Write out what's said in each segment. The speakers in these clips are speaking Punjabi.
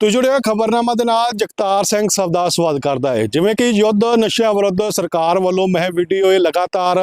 ਤੋ ਜੁੜਿਆ ਖਬਰਨਾਮਾ ਦੇ ਨਾਲ ਜਗਤਾਰ ਸਿੰਘ ਸਭ ਦਾ ਸਵਾਗਤ ਕਰਦਾ ਹੈ। ਜਿਵੇਂ ਕਿ ਯੁੱਧ ਨਸ਼ਿਆਂ ਵਿਰੁੱਧ ਸਰਕਾਰ ਵੱਲੋਂ ਮਹਿ ਵੀਡੀਓ ਇਹ ਲਗਾਤਾਰ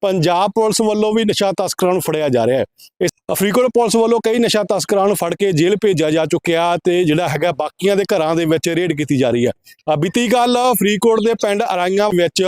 ਪੰਜਾਬ ਪੁਲਿਸ ਵੱਲੋਂ ਵੀ ਨਸ਼ਾ ਤਸਕਰਾਂ ਨੂੰ ਫੜਿਆ ਜਾ ਰਿਹਾ ਹੈ। ਇਸ ਅਫਰੀਕਾ ਪੁਲਿਸ ਵੱਲੋਂ ਕਈ ਨਸ਼ਾ ਤਸਕਰਾਂ ਨੂੰ ਫੜ ਕੇ ਜੇਲ੍ਹ ਭੇਜਿਆ ਜਾ ਚੁੱਕਿਆ ਤੇ ਜਿਹੜਾ ਹੈਗਾ ਬਾਕੀਆਂ ਦੇ ਘਰਾਂ ਦੇ ਵਿੱਚ ਰੇਡ ਕੀਤੀ ਜਾ ਰਹੀ ਹੈ। ਅ, ਬੀਤੀ ਗੱਲ ਫਰੀਦਕੋਟ ਦੇ ਪਿੰਡ ਅਰਾਈਆਂ ਵਿੱਚ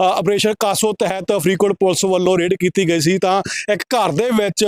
ਆਪਰੇਸ਼ਨ ਕਾਸੋ ਤਹਿਤ ਫਰੀਦਕੋਟ ਪੁਲਿਸ ਵੱਲੋਂ ਰੇਡ ਕੀਤੀ ਗਈ ਸੀ ਤਾਂ ਇੱਕ ਘਰ ਦੇ ਵਿੱਚ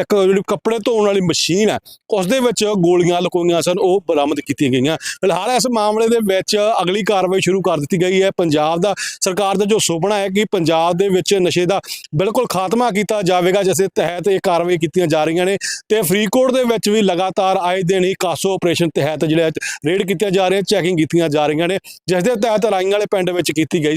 ਇੱਕ ਜਿਹੜੀ ਕੱਪੜੇ ਧੋਣ ਵਾਲੀ ਮਸ਼ੀਨ ਹੈ ਉਸ ਦੇ ਵਿੱਚ ਗੋਲੀਆਂ ਲੁਕੋਈਆਂ ਸਨ। ਉਹ ਬਰਾਮਦ ਕੀਤੀਆਂ ਗਈਆਂ। ਫਿਲਹਾਲ ਇਸ ਮਾਮਲੇ ਦੇ ਵਿੱਚ ਅਗਲੀ ਕਾਰਵਾਈ ਸ਼ੁਰੂ ਕਰ ਦਿੱਤੀ ਗਈ ਹੈ। ਪੰਜਾਬ ਦਾ ਸਰਕਾਰ ਦਾ ਜੋ ਸੁਪਨਾ ਹੈ ਕਿ ਪੰਜਾਬ ਦੇ ਵਿੱਚ ਨਸ਼ੇ ਦਾ ਬਿਲਕੁਲ ਖਾਤਮਾ ਕੀਤਾ ਜਾਵੇਗਾ, ਜਿਸ ਦੇ ਤਹਿਤ ਇਹ ਕਾਰਵਾਈ ਕੀਤੀਆਂ ਜਾ ਰਹੀਆਂ ਨੇ ਤੇ ਫਰੀਦਕੋਟ ਦੇ ਵਿੱਚ ਵੀ ਲਗਾਤਾਰ ਆਏ ਦਿਨ ਹੀ ਕਾਸੋ ਆਪਰੇਸ਼ਨ ਤਹਿਤ ਜਿਹੜੇ ਰੇਡ ਕੀਤੀਆਂ ਜਾ ਰਹੀਆਂ, ਚੈਕਿੰਗ ਕੀਤੀਆਂ ਜਾ ਰਹੀਆਂ ਨੇ। ਜਿਸ ਦੇ ਤਹਿਤ ਰਾਈਆਂ ਵਾਲੇ ਪਿੰਡ ਵਿੱਚ ਕੀਤੀ ਗਈ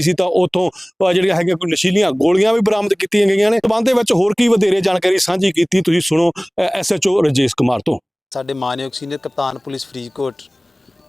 ਸੀ ਤਾਂ ਉੱਥੋਂ ਜਿਹੜੀਆਂ ਹੈਗੀਆਂ ਕੋਈ ਨਸ਼ੀਲੀਆਂ ਗੋਲੀਆਂ ਵੀ ਬਰਾਮਦ ਕੀਤੀਆਂ ਗਈਆਂ ਨੇ। ਸਬੰਧ ਦੇ ਵਿੱਚ ਹੋਰ ਕੀ ਵਧੇਰੇ ਜਾਣਕਾਰੀ ਸਾਂਝੀ ਕੀਤੀ ਤੁਸੀਂ ਸੁਣੋ ਐਸਐਚਓ ਰਜੇਸ਼ ਕੁਮਾਰ ਤੋਂ। ਸਾਡੇ ਮਾਨਯੋਗ ਸੀਨੀਅਰ ਕਪਤਾਨ police Faridkot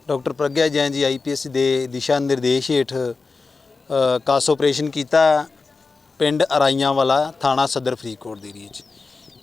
doctor Pragya Jain ji IPS ਦੇ ਦਿਸ਼ਾ ਨਿਰਦੇਸ਼ ਹੇਠ ਅ, ਕਾਸ ਆਪਰੇਸ਼ਨ ਕੀਤਾ ਪਿੰਡ ਅਰਾਈਆਂ ਵਾਲਾ ਥਾਣਾ ਸਦਰ ਫਰੀਦਕੋਟ ਦੇ ਏਰੀਏ 'ਚ।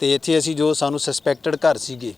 ਤੇ ਇੱਥੇ ਅਸੀਂ ਜੋ ਸਾਨੂੰ ਸਸਪੈਕਟਡ ਘਰ ਸੀਗੇ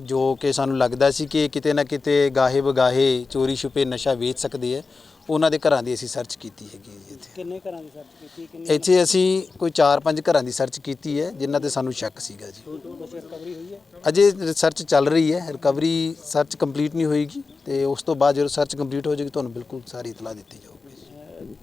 ਜੋ ਕਿ ਸਾਨੂੰ ਲੱਗਦਾ ਸੀ ਕਿ ਕਿਤੇ ਨਾ ਕਿਤੇ ਗਾਹੇ ਬਗਾਹੇ ਚੋਰੀ ਛੁਪੇ ਨਸ਼ਾ ਵੇਚ ਸਕਦੇ ਆ ਉਹਨਾਂ ਦੇ ਘਰਾਂ ਦੀ ਅਸੀਂ ਸਰਚ ਕੀਤੀ ਹੈਗੀ ਜੀ ਇੱਥੇ। ਕਿੰਨੇ ਘਰਾਂ ਦੀ ਸਰਚ ਕੀਤੀ ਕਿੰਨੇ ਇੱਥੇ ਅਸੀਂ ਕੋਈ 4-5 ਘਰਾਂ ਦੀ ਸਰਚ ਕੀਤੀ ਹੈ ਜਿਨ੍ਹਾਂ ਤੇ ਸਾਨੂੰ ਸ਼ੱਕ ਸੀਗਾ ਜੀ। ਕੁਝ ਰਿਕਵਰੀ ਹੋਈ ਹੈ? ਅਜੇ ਰਿਸਰਚ ਚੱਲ ਰਹੀ ਹੈ ਰਿਕਵਰੀ ਸਰਚ ਕੰਪਲੀਟ ਨਹੀਂ ਹੋਏਗੀ ਤੇ ਉਸ ਤੋਂ ਬਾਅਦ ਜਦੋਂ ਸਰਚ ਕੰਪਲੀਟ ਹੋ ਜਾਏਗੀ ਤੁਹਾਨੂੰ ਬਿਲਕੁਲ ਸਾਰੀ ਇਤਲਾ ਦਿੱਤੀ ਜਾਊਗੀ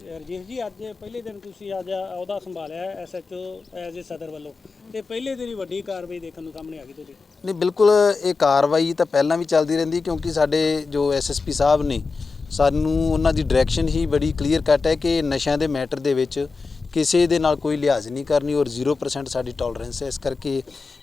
ਰਜੇਸ਼ ਜੀ ਅੱਜ ਪਹਿਲੇ ਦਿਨ ਤੁਸੀਂ ਅੱਜ ਅਹੁਦਾ ਸੰਭਾਲਿਆ ਐਸਐਚਓ ਐਜ਼ ਏ ਸਦਰ ਵੱਲੋਂ ਤੇ ਪਹਿਲੇ ਦਿਨ ਹੀ ਵੱਡੀ ਕਾਰਵਾਈ ਦੇਖਣ ਨੂੰ ਸਾਹਮਣੇ ਆ ਗਈ ਤੁਹਾਡੀ। ਨਹੀਂ ਬਿਲਕੁਲ ਇਹ ਕਾਰਵਾਈ ਤਾਂ ਪਹਿਲਾਂ ਵੀ ਚੱਲਦੀ ਰਹਿੰਦੀ ਕਿਉਂਕਿ ਸਾਡੇ ਜੋ ਐਸਐਸਪੀ ਸਾਹਿਬ ਨੇ ਸਾਨੂੰ ਉਹਨਾਂ ਦੀ ਡਾਇਰੈਕਸ਼ਨ ਹੀ ਬੜੀ ਕਲੀਅਰ ਕੱਟ ਹੈ ਕਿ ਨਸ਼ਿਆਂ ਦੇ ਮੈਟਰ ਦੇ ਵਿੱਚ ਕਿਸੇ ਦੇ ਨਾਲ ਕੋਈ ਲਿਹਾਜ਼ ਨਹੀਂ ਕਰਨੀ ਔਰ 0% ਸਾਡੀ ਟੋਲਰੈਂਸ ਹੈ। ਇਸ ਕਰਕੇ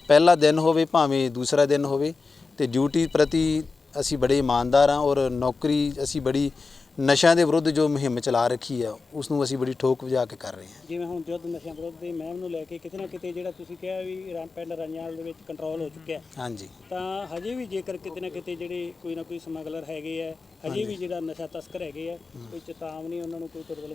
ਪਹਿਲਾ ਦਿਨ ਹੋਵੇ ਭਾਵੇਂ ਦੂਸਰਾ ਦਿਨ ਹੋਵੇ ਤੇ ਡਿਊਟੀ ਪ੍ਰਤੀ ਅਸੀਂ ਬੜੇ ਇਮਾਨਦਾਰ ਹਾਂ ਔਰ ਨੌਕਰੀ ਅਸੀਂ ਬੜੀ ਨਸ਼ਿਆਂ ਦੇ ਵਿਰੁੱਧ ਜੋ ਮੁਹਿੰਮ ਚਲਾ ਰੱਖੀ ਆ ਉਸ ਨੂੰ ਅਸੀਂ ਬੜੀ ਠੋਕ ਵਜਾ ਕੇ ਕਰ ਰਹੇ ਹਾਂ। ਜਿਵੇਂ ਹੁਣ ਜੁੱਧ ਨਸ਼ਿਆਂ ਵਿਰੁੱਧ ਦੀ ਮੁਹਿੰਮ ਨੂੰ ਲੈ ਕੇ ਕਿਤੇ ਨਾ ਕਿਤੇ ਜਿਹੜਾ ਤੁਸੀਂ ਕਿਹਾ ਵੀ ਰਾਂ- ਪਿੰਡ ਰੰਜਾਲ ਦੇ ਵਿੱਚ ਕੰਟਰੋਲ ਹੋ ਚੁੱਕਿਆ ਹਾਂਜੀ। ਤਾਂ ਹਜੇ ਵੀ ਜੇਕਰ ਕਿਤੇ ਨਾ ਕਿਤੇ ਜਿਹੜੇ ਕੋਈ ਨਾ ਕੋਈ ਸਮਗਲਰ ਹੈਗੇ ਆ ਹਜੇ ਵੀ ਜਿਹੜਾ ਨਸ਼ਾ ਤਸਕਰ ਹੈਗੇ ਆ ਕੋਈ ਚੇਤਾਵਨੀ ਉਹਨਾਂ ਨੂੰ ਕੋਈ ਤੁਹਾਡੇ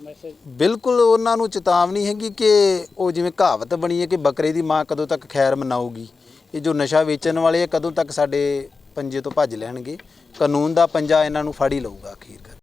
ਮੈਸੇਜ ਬਿਲਕੁਲ ਉਹਨਾਂ ਨੂੰ ਚੇਤਾਵਨੀ ਹੈਗੀ ਕਿ ਉਹ ਜਿਵੇਂ ਕਹਾਵਤ ਬਣੀ ਹੈ ਕਿ ਬੱਕਰੇ ਦੀ ਮਾਂ ਕਦੋਂ ਤੱਕ ਖੈਰ ਮਨਾਊਗੀ। ਇਹ ਜੋ ਨਸ਼ਾ ਵੇਚਣ ਵਾਲੇ ਆ ਕਦੋਂ ਤੱਕ ਸਾਡੇ ਪੰਜੇ ਤੋਂ ਭੱਜ ਲੈਣਗੇ। ਕਾਨੂੰਨ ਦਾ ਪੰਜਾ ਇਹਨਾਂ ਨੂੰ ਫੜ ਹੀ ਲਊਗਾ ਅਖੀਰ